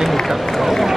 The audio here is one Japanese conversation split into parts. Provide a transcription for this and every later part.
tem no capital.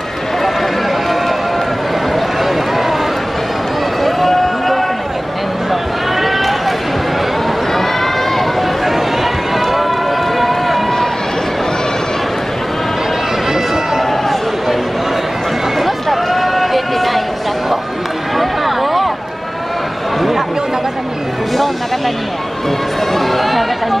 かっ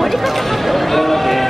こいい。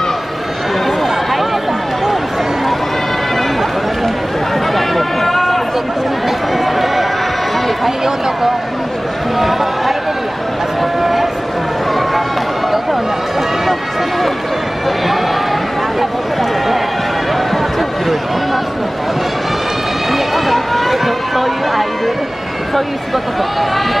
そういう仕事とか。